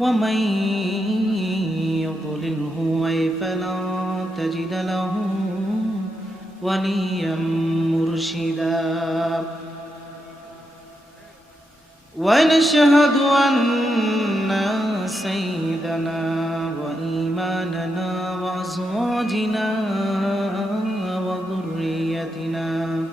ومن يضلله فلا تجد له وليا مرشدا. ونشهد أن سيدنا وإيماننا وأزواجنا وذريتنا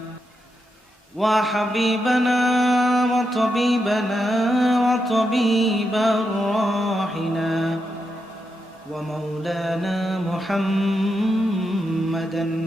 وحبيبنا وطبيبنا وطبيب أرواحنا ومولانا محمدا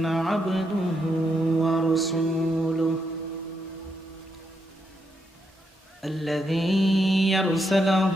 عبده ورسوله الذي يرسله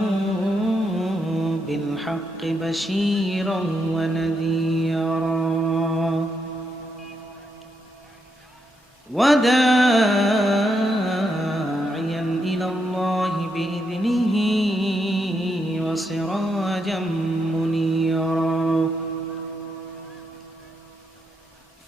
بالحق بشيرا ونذيرا وداعيا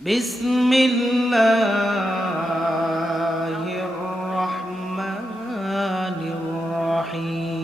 بسم الله الرحمن الرحيم.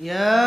يا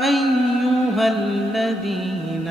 أيها الذين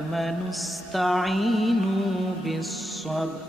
آمنوا استعينوا بالصبر.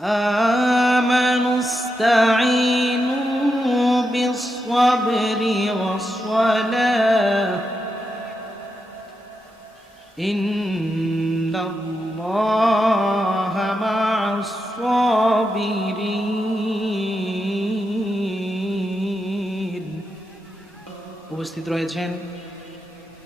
آمنوا استعينوا بالصبر والصلاة উপস্থিত রয়েছেন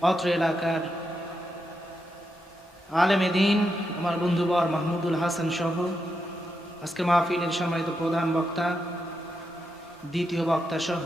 অত্র এলাকার আলেমে দিন, আমার বন্ধুবর মাহমুদুল হাসান সহ। আজকে মাহফিলের সম্মানিত প্রধান বক্তা, দ্বিতীয় বক্তা সহ।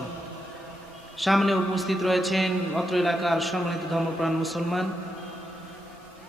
সামনে উপস্থিত রয়েছেন অত্র এলাকার সম্মানিত ধর্মপ্রাণ মুসলমান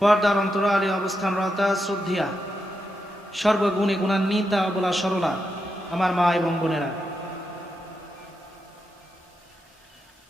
পর্দার অন্তরালে অবস্থানরতা শ্রদ্ধিয়া। সর্বগুণে গুণান্বিতা বলা সরলা আমার মা এবং বোনেরা।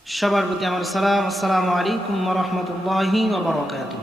সবার প্রতি আমার সালাম, আসসালামু আলাইকুম রহমতুল্লাহি ওবরাকাত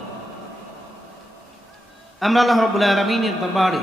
আমরা আল্লাহ রব্বুল আলমিনের দরবারে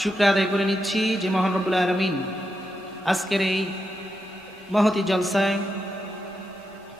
শুক্র আদায় করে নিচ্ছি যে মহান রব্বুল আলমিন আজকের এই মহতি জলসায়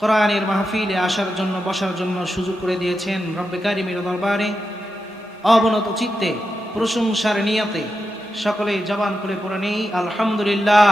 কোরআনের মাহফিলে আসার জন্য, বসার জন্য সুযোগ করে দিয়েছেন রব্বে কারিমের দরবারে। অবনত চিত্তে, প্রশংসার নিয়াতে সকলে জবান করে পড়ে নেই। আলহামদুলিল্লাহ।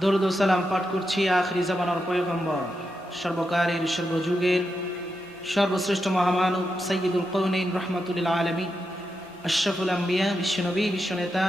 দরুদ সালাম পাঠ করছি আখরি জামানার পয়গম্বর। সর্বকারের সর্বযুগের, সর্বশ্রেষ্ঠ মহামানব সৈয়দুল কৌনাইন রহমতুল্লাহ আলমী আশরফুল আম্বিয়া বিশ্বনবী বিশ্বনেতা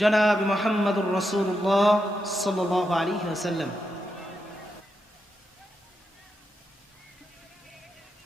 জনাব মোহাম্মদুর রসুল্লাহ সাল্লাহ আলী ওসাল্লাম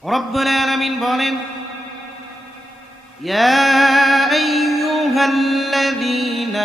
رب العالمين بولين. يا أيها الذين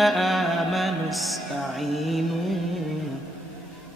آمنوا استعينوا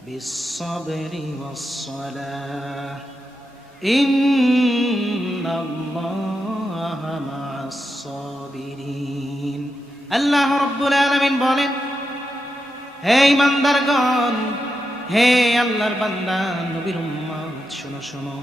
بالصبر والصلاة. إن الله مع الصابرين. الله رب العالمين بولين. هاي من درقان هاي الله البندان نبير أمات شنو شنو.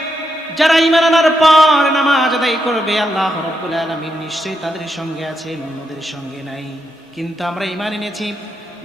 যারা ইমান আনার পর নামাজ আদায় করবে, আল্লাহ রাব্বুল আলামিন নিশ্চয়ই তাদের সঙ্গে আছেন, অন্যদের সঙ্গে নাই। কিন্তু আমরা ইমান এনেছি,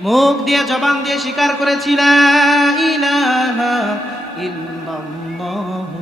মুখ দিয়ে জবান দিয়ে স্বীকার করেছি, লা ইলাহা ইল্লাল্লাহু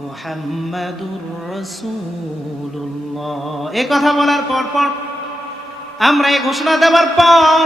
মুহাম্মাদুর রাসূলুল্লাহ। এই কথা বলার পর পর আমরা এই ঘোষণা দেওয়ার পর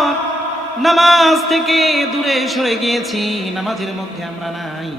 নামাজ থেকে দূরে সরে গিয়েছি, নামাজের মধ্যে আমরা নাই।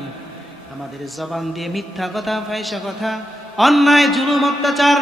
আমাদের জবান দিয়ে মিথ্যা কথা ফাইসা কথা অন্যায় জুলুম অত্যাচার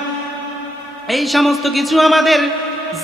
এই সমস্ত কিছু আমাদের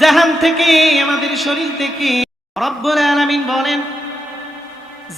জাহান থেকে আমাদের শরীর থেকে রব্বুল আলামিন বলেন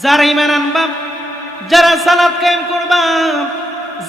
যারা ইমান আনবা যারা সালাত কায়েম করবা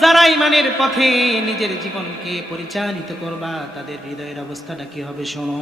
যারা ইমানের পথে নিজের জীবনকে পরিচালিত করবা তাদের হৃদয়ের অবস্থাটা কি হবে শোনো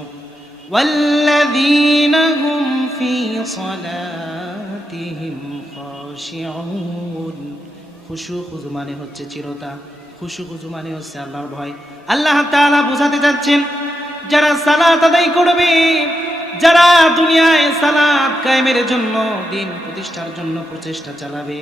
والذين هم في صلاتهم خاشعون খুশু খুজু মানে হচ্ছে চিরতা, খুশু খুজু মানে হচ্ছে আল্লাহর ভয়। আল্লাহ তাআলা বোঝাতে যাচ্ছেন যারা সালাত আদায় করবে, যারা দুনিয়ায় সালাত কায়েমের জন্য, দিন প্রতিষ্ঠার জন্য প্রচেষ্টা চালাবে,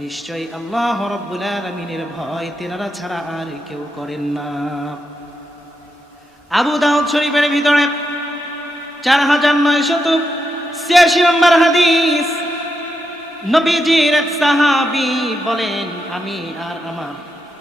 নিশ্চয়ই আল্লাহ রব্বুল আলামিনের ভয় তেনারা ছাড়া আর কেউ করেন না। আবু দাউদ শরীফের ভিতরে চার হাজার নয়শত ছিয়াশি নম্বর হাদিস নবীজির এক সাহাবি বলেন, আমি আর আমার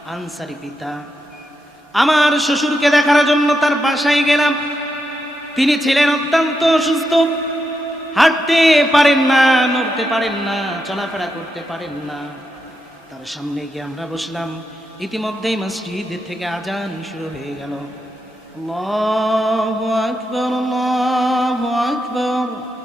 আনসারি পিতা, আমার শ্বশুরকে দেখার জন্য তার বাসায় গেলাম। তিনি ছিলেন অত্যন্ত অসুস্থ, হাঁটতে পারেন না, নড়তে পারেন না, চলাফেরা করতে পারেন না। তার সামনে গিয়ে আমরা বসলাম। ইতিমধ্যেই মসজিদ থেকে আজান শুরু হয়ে গেল। আল্লাহু আকবার আল্লাহু আকবার।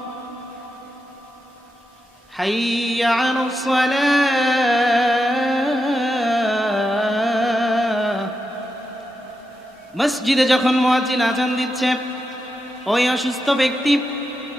হাইয়া আলাস সালাহ মসজিদে যখন মুয়াজ্জিন আজান দিচ্ছে, ওই অসুস্থ ব্যক্তি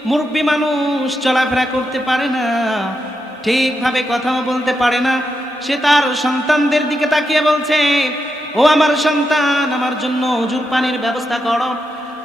মুরব্বী মানুষ চলাফেরা করতে পারে না, ঠিকভাবে কথাও বলতে পারে না। সে তার সন্তানদের দিকে তাকিয়ে বলছে, ও আমার সন্তান, আমার জন্য অজুর পানির ব্যবস্থা করো।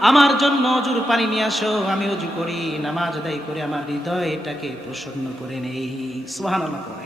আমার জন্য অজুর পানি নিয়ে আসো, আমি অজু করি, নামাজ আদায় করে আমার হৃদয়টাকে প্রসন্ন করে নেই। সুহান করে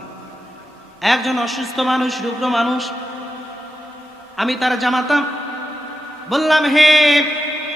একজন অসুস্থ মানুষ, রুগ্ন মানুষ, আমি তার জামাতাম বললাম, হে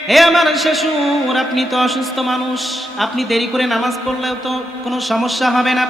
হে আমার শ্বশুর, আপনি তো অসুস্থ মানুষ, আপনি দেরি করে নামাজ পড়লেও তো কোনো সমস্যা হবে না।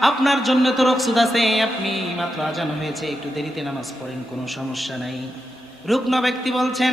আপনার জন্য তো রকসুদ আছে, আপনি মাত্র আজান হয়েছে, একটু দেরিতে নামাজ পড়েন, কোনো সমস্যা নাই। রুগ্ন ব্যক্তি বলছেন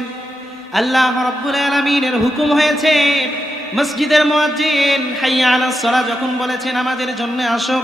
আল্লাহ রব্বুল আলামিনের হুকুম হয়েছে, মসজিদের মুয়াজ্জিন হাইয়া আলাস সালাহ যখন বলেছেন, আমাদের জন্য আসো।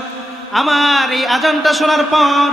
আমার এই আজানটা শোনার পর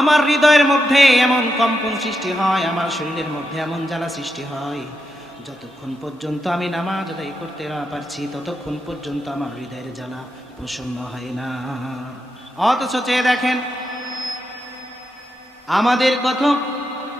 আমার হৃদয়ের মধ্যে এমন কম্পন সৃষ্টি হয়, আমার শরীরের মধ্যে এমন জ্বালা সৃষ্টি হয়, যতক্ষণ পর্যন্ত আমি নামাজ আদায় করতে না পারছি, ততক্ষণ পর্যন্ত আমার হৃদয়ের জ্বালা প্রসন্ন হয় না। অথচ চেয়ে দেখেন, আমাদের কত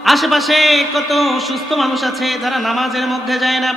আশেপাশে কত সুস্থ মানুষ আছে যারা নামাজের মধ্যে যায় না।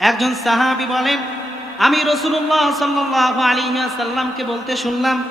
একজন সাহাবি বলেন, আমি রসুল্লাহ সাল্লাহ আলী সাল্লামকে বলতে শুনলাম,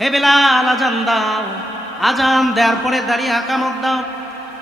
হে বেলাল, আজান দাও। আজান দেওয়ার পরে দাঁড়িয়ে আকামত দাও।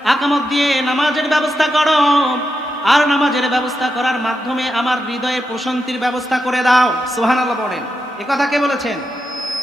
আকামত দিয়ে নামাজের ব্যবস্থা করো। আর নামাজের ব্যবস্থা করার মাধ্যমে আমার হৃদয়ে প্রশান্তির ব্যবস্থা করে দাও। সুহানাল্লাহ বলেন। এ কথা কে বলেছেন?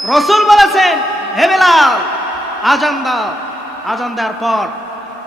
রসুল বলেছেন, হে বেলাল, আজান দাও। আজান দেওয়ার পর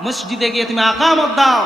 মসজিদে গিয়ে তুমি আকামত দাও,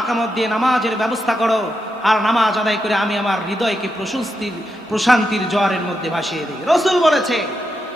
আকামত দিয়ে নামাজের ব্যবস্থা করো, আর নামাজ আদায় করে আমি আমার হৃদয়কে প্রশস্তির, প্রশান্তির জ্বরের মধ্যে ভাসিয়ে দিই। রসুল বলেছে,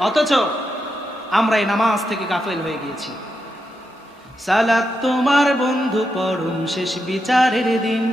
অথচ আমরা এই নামাজ থেকে গাফেল হয়ে গিয়েছি। সালাত তোমার বন্ধু পরম শেষ বিচারের দিন।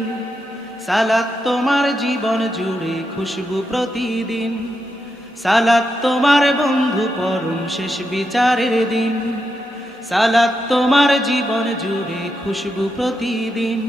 সালাত তোমার জীবন জুড়ে খুশবু প্রতিদিন। সালাত তোমার বন্ধু পরম শেষ বিচারের দিন। সালাত তোমার জীবন জুড়ে খুশবু প্রতিদিন।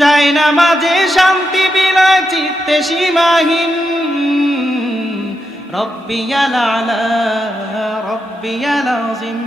যায় না মাঝে শান্তি বিলয় চিত্তে সীমাহীন। রব্বিয়াল আলা, রব্বিয়াল আজিম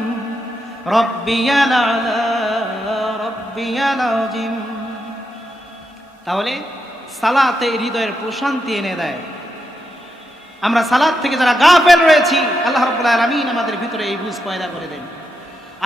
রব্বিয়াল আলা, রব্বিয়াল আজিম তাহলে সালাতে হৃদয়ের প্রশান্তি এনে দেয়। আমরা সালাদ থেকে যারা গাফেল রয়েছি, আল্লাহ রাব্বুল আলামিন আমাদের ভিতরে এই বুঝ পয়দা করে দেন।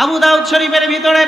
আবু দাউদ শরীফের ভিতরে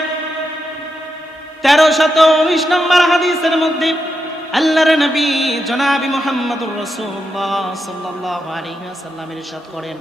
তেরো শত উনিশ নম্বর হাদিসের মধ্যে আল্লাহর নবী জনাবি মোহাম্মদুর রসুল্লাহ সাথ করেন।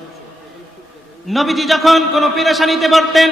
নবীজি যখন কোনো পেরেশানিতে পড়তেন,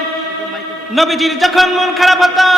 নবীজির যখন মন খারাপ হতো,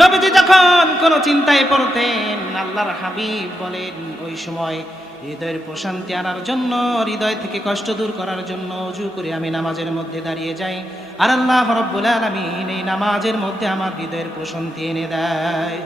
নবীজি যখন কোনো চিন্তায় পড়তেন, আল্লাহর হাবিব বলেন, ওই সময় হৃদয়ের প্রশান্তি আনার জন্য, হৃদয় থেকে কষ্ট দূর করার জন্য অজু করে আমি নামাজের মধ্যে দাঁড়িয়ে যাই। আর আল্লাহ রব্বুল আলামিন এই নামাজের মধ্যে আমার হৃদয়ের প্রশান্তি এনে দেয়।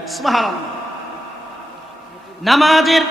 নামাজের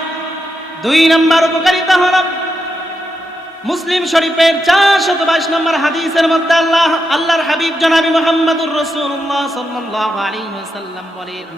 দুই নম্বর উপকারিতা হল মুসলিম শরীফের চারশত বাইশ নম্বর হাদিসের মধ্যে আল্লাহ, আল্লাহর হাবিব জনাবি মোহাম্মদুর রসুল্লাহ ওয়াসাল্লাম বলেন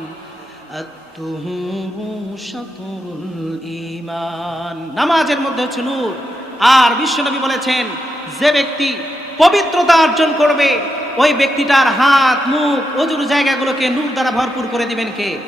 নামাজের মধ্যে হচ্ছে নূর। আর বিশ্বনবী বলেছেন, যে ব্যক্তি পবিত্রতা অর্জন করবে, ওই ব্যক্তিটার হাত, মুখ, অজুর জায়গাগুলোকে নূর দ্বারা ভরপুর করে দিবেন কে?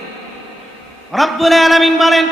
রব্বুল আলামিন বলেন,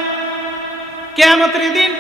কেয়ামতের দিন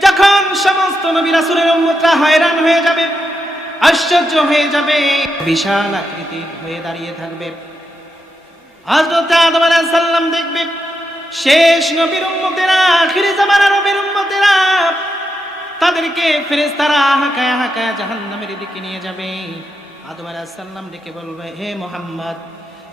যখন সমস্ত নবী রাসূলের উম্মতরা হয়রান হয়ে যাবে, আশ্চর্য হয়ে যাবে, বিশাল আকৃতির হয়ে দাঁড়িয়ে থাকবে। হযরত আদম আলাইহিস সালাম দেখবে, শেষ নবীর উম্মতেরা, আখিরি জামানার নবীর উম্মতেরা, তাদেরকে ফেরেশতারা হাকায় হাকায় জাহান্নামের দিকে নিয়ে যাবে। আদম আলাইহিস সালাম বলবে, হে মোহাম্মদ,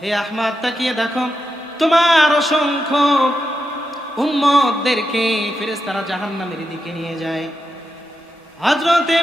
হে আহমদ, তাকিয়ে দেখো, তোমার অসংখ্য উম্মতদেরকে ফেরেশতারা জাহান্নামের দিকে নিয়ে যায়। হযরতে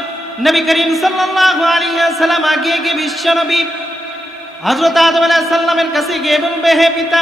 নবী করিম সাল্লাল্লাহু আলাইহি ওয়াসাল্লাম আগে গিয়ে বিশ্ব নবী হযরত আদম আলাইহিস সালামের কাছে গিয়ে বলবে, হে পিতা,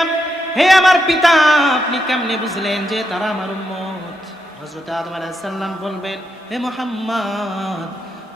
হে আমার পিতা, আপনি কেমনে বুঝলেন যে তারা আমার উম্মত? হযরত আদম আলাইহিস সালাম বলবেন হে মুহাম্মদ,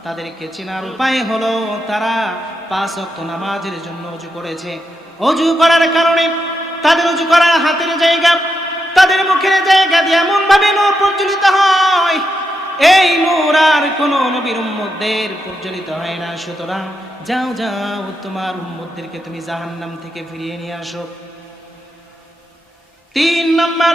তাদেরকে চেনার উপায় হলো তারা পাঁচ ওয়াক্ত নামাজের জন্য অজু করেছে। অজু করার কারণে তাদের অজু করার হাতের জায়গা, তাদের মুখের জায়গা দিয়ে এমন ভাবে নূর প্রজ্বলিত হয়। এই নূর আর কোন নবীর উম্মতদের প্রজ্বলিত হয় না। সুতরাং যাও যাও, তোমার উম্মতদেরকে তুমি জাহান্নাম থেকে ফিরিয়ে নিয়ে আসো। তিন নম্বর,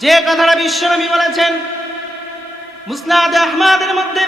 যে কথাটা বিশ্বনবী বলেছেন, মুসনাদ আহমাদের মধ্যে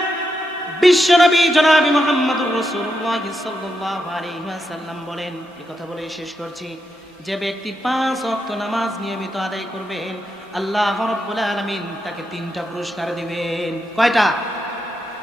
বিশ্বনবী জনাবি মোহাম্মদুর রাসূলুল্লাহ সাল্লাল্লাহু আলাইহি ওয়াসাল্লাম বলেন এই কথা বলে শেষ করছি। যে ব্যক্তি পাঁচ ওয়াক্ত নামাজ নিয়মিত আদায় করবেন, আল্লাহ রাব্বুল আলামিন তাকে তিনটা পুরস্কার দিবেন। কয়টা?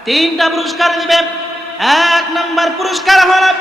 তিনটা পুরস্কার দিবেন। এক নম্বর পুরস্কার হলো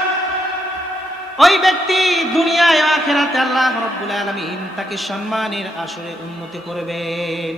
ওই ব্যক্তি দুনিয়ায় আখেরাতে আল্লাহ রাব্বুল আলামিন তাকে সম্মানের আসরে উন্নতি করবেন।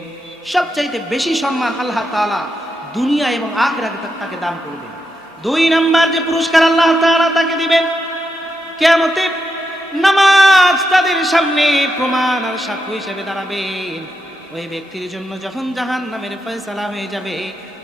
সবচাইতে বেশি সম্মান আল্লাহ তালা দুনিয়া এবং আখেরাতে তাকে দান করবেন। দুই নম্বর যে পুরস্কার আল্লাহ তাআলা তাকে দিবেন, কিয়ামতে নামাজ তাদের সামনে প্রমাণ আর সাক্ষ্য হিসেবে দাঁড়াবেন। ওই ব্যক্তির জন্য যখন জাহান নামের ফয়সালা হয়ে যাবে,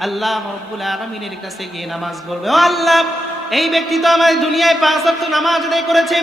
আল্লাহ রব্বুল আলমিনের কাছে গিয়ে নামাজ পড়বে। ও আল্লাহ, এই ব্যক্তি তো আমার দুনিয়ায় পাঁচ ওয়াক্ত নামাজ আদায় করেছে।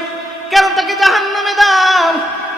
কেন তাকে জাহান নামে দাও?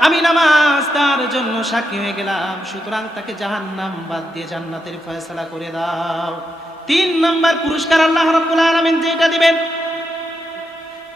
আমি নামাজ তার জন্য সাক্ষী হয়ে গেলাম। সুতরাং তাকে জাহান নাম বাদ দিয়ে জান্নাতের ফয়সালা করে দাও। তিন নম্বর পুরস্কার আল্লাহ রব্বুল আলমিন যেটা দিবেন?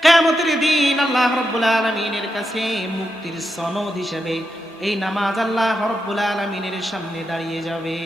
কেমতের দিন আল্লাহ রব্বুল আলমিনের কাছে মুক্তির সনদ হিসেবে এই নামাজ আল্লাহ রব্বুল আলমিনের সামনে দাঁড়িয়ে যাবে।